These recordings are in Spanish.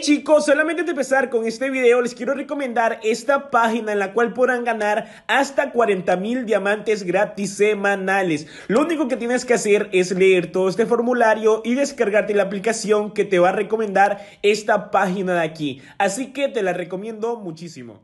Chicos, solamente de empezar con este video les quiero recomendar esta página en la cual podrán ganar hasta 40 mil diamantes gratis semanales. Lo único que tienes que hacer es leer todo este formulario y descargarte la aplicación que te va a recomendar esta página de aquí. Así que te la recomiendo muchísimo.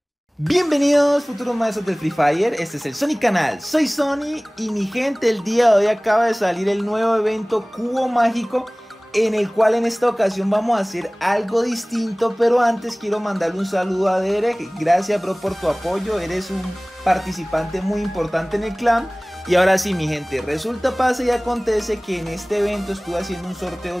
Bienvenidos futuros maestros del Free Fire, este es el Sony Canal, soy Sony y mi gente el día de hoy acaba de salir el nuevo evento Cubo Mágico en el cual en esta ocasión vamos a hacer algo distinto, pero antes quiero mandarle un saludo a Derek, gracias bro por tu apoyo, eres un participante muy importante en el clan. Y ahora sí mi gente, resulta, pasa y acontece que en este evento estuve haciendo un sorteo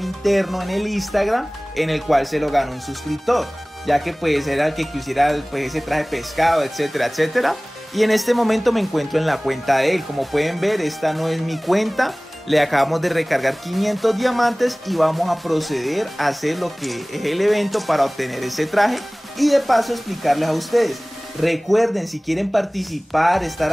interno en el Instagram, en el cual se lo ganó un suscriptor, ya que pues era el que quisiera pues, ese traje pescado, etcétera, etcétera. Y en este momento me encuentro en la cuenta de él, como pueden ver esta no es mi cuenta, le acabamos de recargar 500 diamantes y vamos a proceder a hacer lo que es el evento para obtener ese traje y de paso explicarles a ustedes. Recuerden, si quieren participar, estar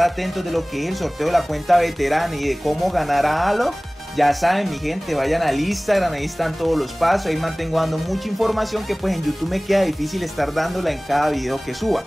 atentos de lo que es el sorteo de la cuenta veterana y de cómo ganar a Halo, ya saben mi gente, vayan al Instagram, ahí están todos los pasos, ahí mantengo dando mucha información que pues en YouTube me queda difícil estar dándola en cada video que suba.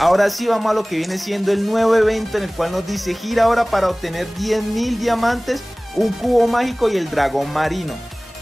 Ahora sí vamos a lo que viene siendo el nuevo evento en el cual nos dice gira ahora para obtener 10.000 diamantes un cubo mágico y el dragón marino.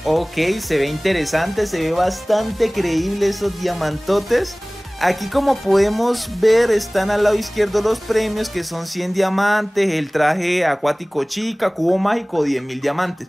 Ok, se ve interesante, se ve bastante creíble esos diamantotes. Aquí como podemos ver están al lado izquierdo los premios que son 100 diamantes, el traje acuático chica, cubo mágico 10.000 diamantes.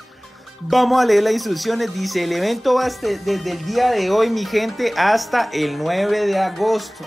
Vamos a leer las instrucciones, dice el evento va desde el día de hoy mi gente hasta el 9 de agosto.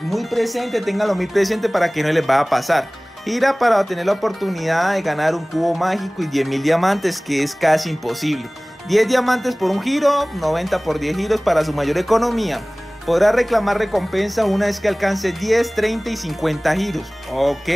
Muy presente, ténganlo muy presente para que no les vaya a pasar. Gira para tener la oportunidad de ganar un cubo mágico y 10.000 diamantes que es casi imposible. 10 diamantes por un giro, 90 por 10 giros para su mayor economía. Podrá reclamar recompensa una vez que alcance 10, 30 y 50 giros. Ok.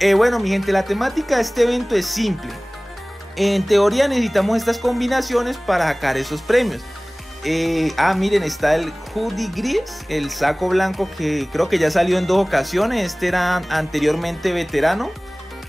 Eh, bueno mi gente, la temática de este evento es simple. En teoría necesitamos estas combinaciones para sacar esos premios. Eh, ah, miren, está el hoodie gris, el saco blanco que creo que ya salió en dos ocasiones. Este era anteriormente veterano.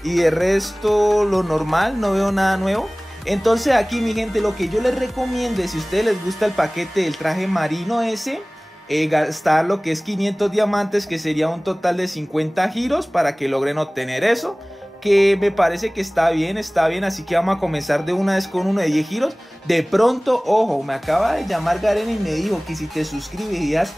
Y de resto lo normal, no veo nada nuevo. Entonces aquí mi gente, lo que yo les recomiendo es si a ustedes les gusta el paquete del traje marino ese, eh, gastar lo que es 500 diamantes, que sería un total de 50 giros para que logren obtener eso que me parece que está bien, está bien, así que vamos a comenzar de una vez con uno de 10 giros. De pronto, ojo, me acaba de llamar Garen y me dijo que si te suscribes y das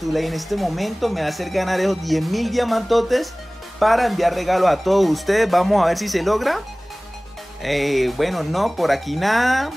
tu like en este momento, me va a hacer ganar esos 10 mil diamantotes para enviar regalo a todos ustedes. Vamos a ver si se logra. Eh, bueno, no, por aquí nada.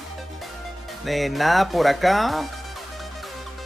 Eh, nada por acá.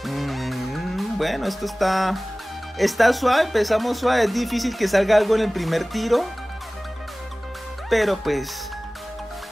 Mm, bueno, esto está... Está suave, empezamos suave. Es difícil que salga algo en el primer tiro. Pero pues,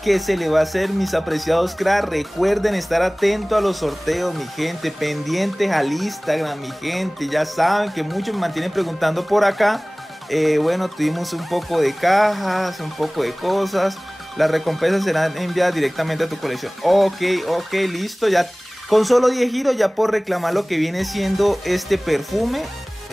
¿qué se le va a hacer mis apreciados cracks? Recuerden estar atentos a los sorteos, mi gente. Pendientes al Instagram, mi gente. Ya saben que muchos me mantienen preguntando por acá. Eh, bueno, tuvimos un poco de cajas, un poco de cosas. Las recompensas serán enviadas directamente a tu colección. Ok, ok, listo. Ya con solo 10 giros ya por reclamar lo que viene siendo este perfume.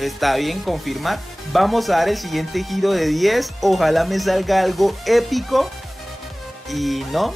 Está bien confirmar. Vamos a dar el siguiente giro de 10. Ojalá me salga algo épico. Y no.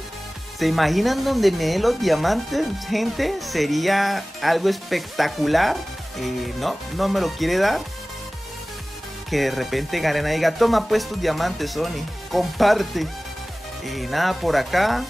¿Se imaginan donde me dé los diamantes, gente? Sería algo espectacular. Eh, no, no me lo quiere dar. Que de repente Garena diga, toma pues tus diamantes, Sony. Comparte. Y nada por acá.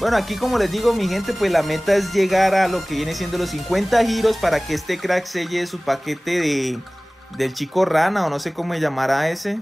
Bueno, aquí como les digo, mi gente, pues la meta es llegar a lo que viene siendo los 50 giros para que este crack selle su paquete de, del chico rana o no sé cómo llamará ese.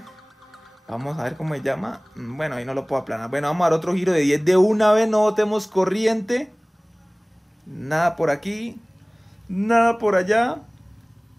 Vamos a ver cómo se llama. Mm, bueno, ahí no lo puedo aplanar. Bueno, vamos a dar otro giro de 10 de una vez, no botemos corriente. Nada por aquí. Nada por allá.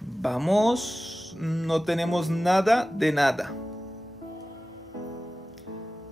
Vamos. No tenemos nada de nada.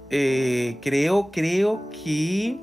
Eh, creo, creo que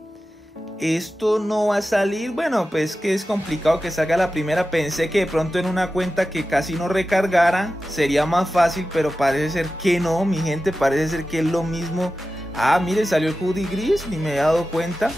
esto no va a salir. Bueno, pues que es complicado que salga la primera. Pensé que de pronto en una cuenta que casi no recargara sería más fácil, pero parece ser que no, mi gente. Parece ser que es lo mismo. Ah, mire, salió el hoodie gris, ni me he dado cuenta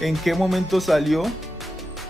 en qué momento salió.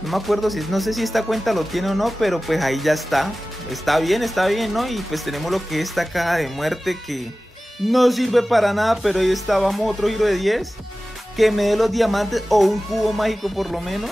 No me acuerdo si, no sé si esta cuenta lo tiene o no, pero pues ahí ya está. Está bien, está bien, ¿no? Y pues tenemos lo que es esta caja de muerte que no sirve para nada, pero ahí está. Vamos otro giro de 10 que me dé los diamantes o un cubo mágico por lo menos.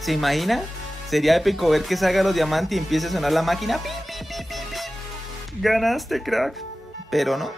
¿Se imagina? Sería épico ver que salga los diamantes y empiece a sonar la máquina. Ganaste, crack. Pero no.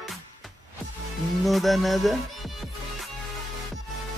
No da nada.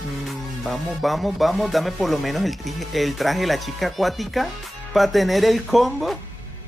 Mm, vamos, vamos, vamos. Dame por lo menos el, el traje de la chica acuática. Para tener el combo.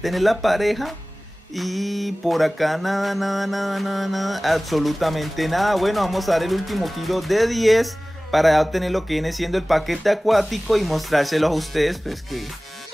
Tener la pareja. Y por acá nada, nada, nada, nada, nada. Absolutamente nada. Bueno, vamos a dar el último tiro de 10 para obtener lo que viene siendo el paquete acuático y mostrárselo a ustedes, pues que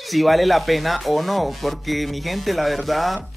si vale la pena o no. Porque mi gente, la verdad,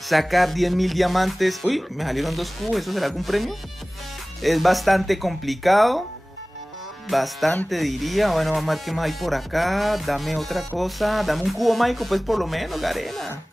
sacar 10.000 diamantes. Uy, me salieron dos cubos, ¿eso será algún premio? Es bastante complicado. Bastante diría. Bueno, vamos a ver qué más hay por acá. Dame otra cosa. Dame un cubo mágico, pues por lo menos, Garena.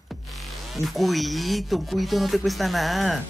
Un cubito, un cubito no te cuesta nada.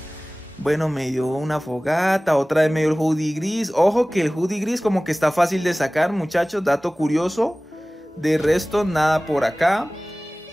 Bueno, me dio una fogata, otra vez me dio el hoodie gris. Ojo que el hoodie gris como que está fácil de sacar, muchachos. Dato curioso. De resto, nada por acá.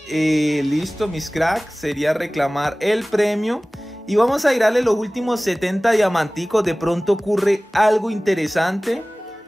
Eh, listo, mis cracks. Sería reclamar el premio. Y vamos a ir a los últimos 70 diamanticos. De pronto ocurre algo interesante.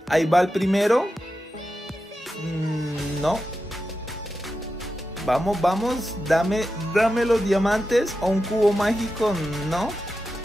Ahí va el primero. Mm, no, Vamos, vamos, dame, dame los diamantes o un cubo mágico, no.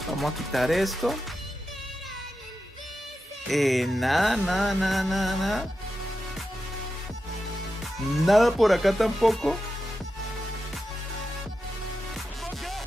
Vamos a quitar esto. Eh, nada, nada, nada, nada, nada. Nada por acá tampoco.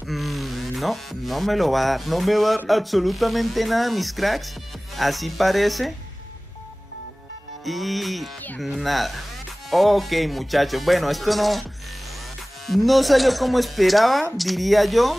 Mm, no, no me lo va a dar. No me va a dar absolutamente nada, mis cracks. Así parece. Y nada. Ok, muchachos. Bueno, esto no no salió como esperaba, diría yo.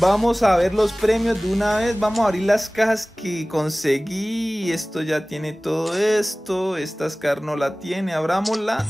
Vamos a ver los premios de una vez. Vamos a abrir las cajas que conseguí. Esto ya tiene todo esto. Esta Scar no la tiene. Abrámosla.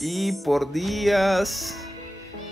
Y por días.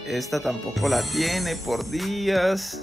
Esta tampoco la tiene. Por días.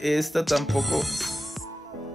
Esta tampoco.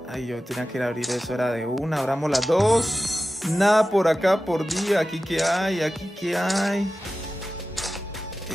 Ay, yo tenía que ir a abrir eso. Era de una. Abramos las dos. Nada por acá por día. Aquí que hay. Aquí que hay.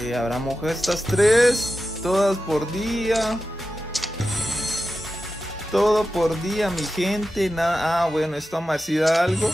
Eh, abramos estas tres. Todas por día. Todo por día, mi gente. Nada. Ah, bueno, esto da algo.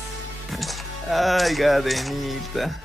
Ay, gadenita.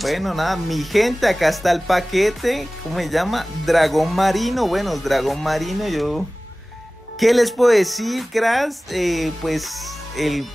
Bueno, nada, mi gente, acá está el paquete. ¿Cómo se llama? Dragón marino. Bueno, dragón marino, yo. ¿Qué les puedo decir, Crash? Eh, pues el,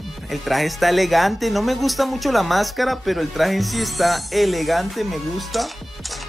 traje está elegante. No me gusta mucho la máscara, pero el traje en sí está elegante, me gusta.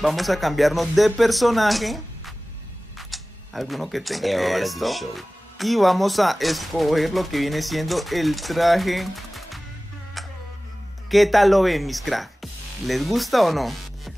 Vamos a cambiarnos de personaje. Alguno que tenga esto. Y vamos a escoger lo que viene siendo el traje. ¿Qué tal lo ven, mis cracks? ¿Les gusta o no?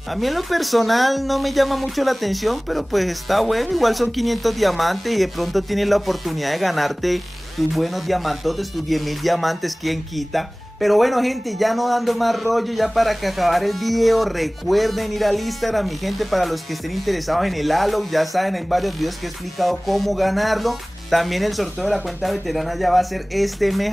A mí en lo personal no me llama mucho la atención, pero pues está bueno. Igual son 500 diamantes y de pronto tienes la oportunidad de ganarte tus buenos diamantotes, tus 10 mil diamantes, quien quita. Pero bueno, gente, ya no dando más rollo, ya para que acabar el video, recuerden ir al Instagram, mi gente, para los que estén interesados en el Halo, ya saben, hay varios videos que he explicado cómo ganarlo. También el sorteo de la cuenta veterana ya va a ser este mes,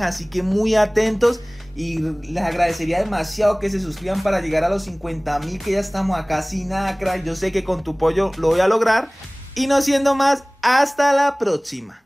así que muy atentos. Y les agradecería demasiado que se suscriban para llegar a los 50 mil, que ya estamos acá sin nada, Yo sé que con tu pollo lo voy a lograr. Y no siendo más, hasta la próxima.